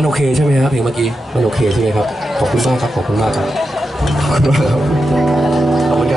มันโอเคใช่ไหมครับเพลงเมื่อกี้มันโอเคใช่ไหมครับขอบคุณมากครับขอบคุณมากครับขอบคุณครับขอบคุณค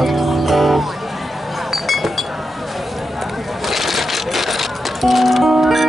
รับ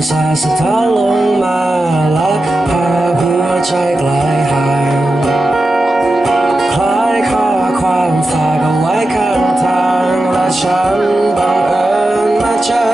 าสาสะท้อนลงมาลักพาหัวใจไกลห่างคล้ายข้อความฝากเอาไว้ข้างทางและฉันบังเอิญมาเจอ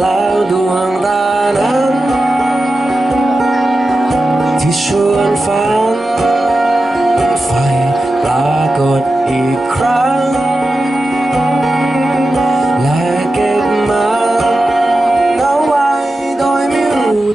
แล้วดวงตานั้น ที่ชวนฝัน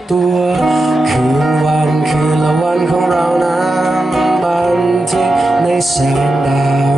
ตัว คืนวันคืนละวันของเรานั้นบันทึกในแสงดาว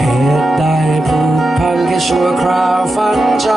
เหตุใดผูกพันแค่ชั่วคราวฝันใจ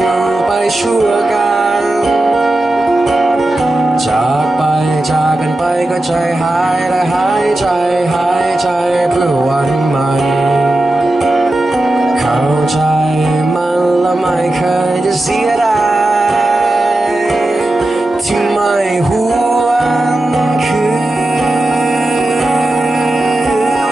อยู่ไปชั่วกันจากไปจากกันไปก็ใจหายและหายใจหายใจเพื่อวันใหม่เข้าใจ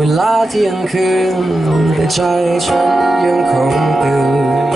เวลาเที่ยงคืนแต่ใจฉันยังคงตื่น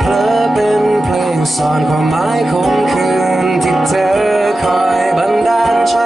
เพลอเป็นเพลงสอนความหมายของคืนที่เธอคอยบันดาลใจ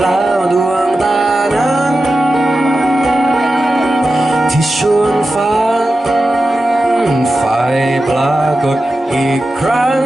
แล้วดวงตานั้น ที่ชวนฝันไฟปรากฏอีกครั้ง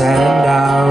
แสงดาว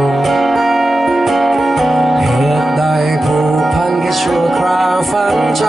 เหตุใดผูกพันแค่ชั่วคราวฝันใจ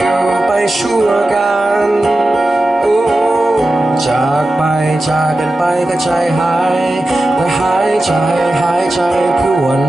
อยู่ไปชั่วกันโอ้จากไปจากกันไปก็ใจหายแต่หายใจหายใจเพื่อวัน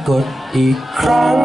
ากฏอีกครั้ง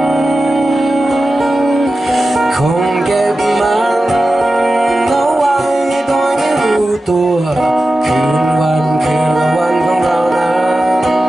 คงเก็บมันเอาไว้โดยไม่รู้ตัว คืนวันคืนละวันของเรานั้น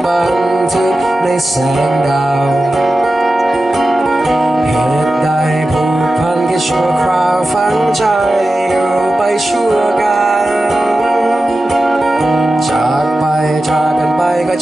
บันทึกในแสงดาว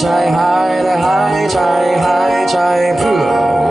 ใจหายและหายใจหายใจเพื่อ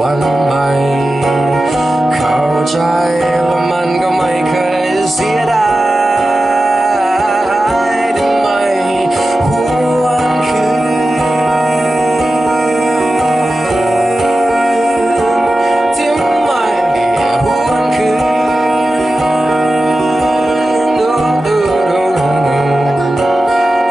วันใหม่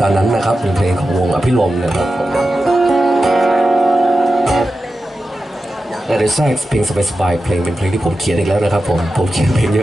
ตอนนั้นนะครับเป็นเพลงของวงอภิรมนะครับผมแต่ในแทรกเพลงสบายๆเพลงเป็นเพลงที่ผมเขียนอีกแล้วนะครับผมผมเขียนเพลงเยอะ